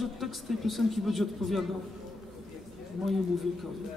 że tekst tej piosenki będzie odpowiadał mojemu wiekowi.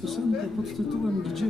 Piosenka pod tytułem Gdzie?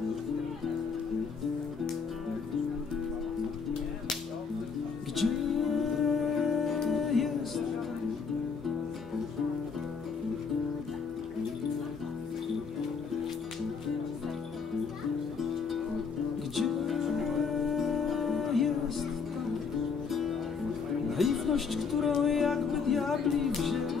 Naiwność, którą jakby diabli wzięli?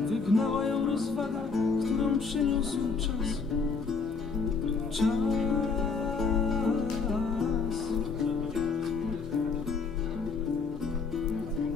Wygnała ją rozwaga, którą przyniósł czas. Czas.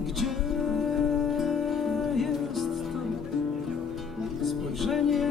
Gdzie jest to spojrzenie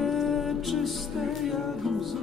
czyste jak łzy?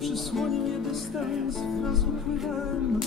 Przysłonił je dystans wraz upływem.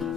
Lat.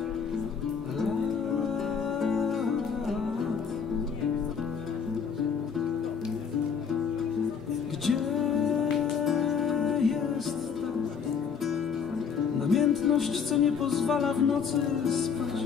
Co nie pozwala w nocy spać?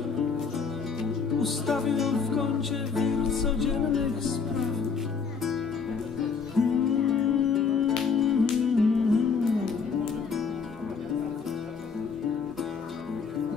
Ustawił ją w kącie wir codziennych spraw.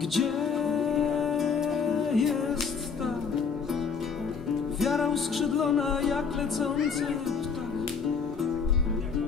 Gdzie jest ta wiara uskrzydlona jak lecący ptak?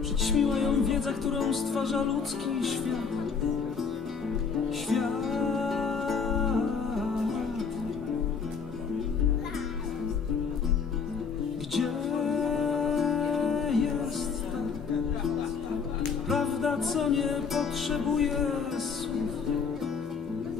Przyćmiła ją wiedza, którą stwarza ludzki świat. Co nie potrzebuje słów?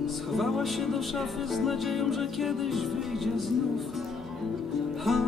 Schowała się do szafy z nadzieją, że kiedyś wyjdzie znów. Ha,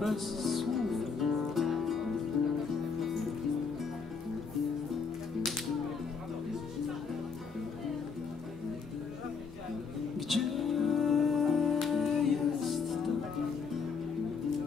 bez słów. Gdzie jest ta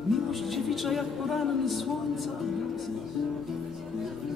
miłość dziewicza jak poranny słońca?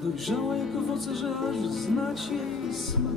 Dojrzała jak owoce, że aż znać jej smak.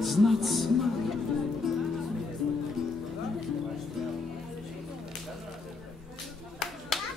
Znać smak.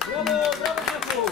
Brawo, brawo.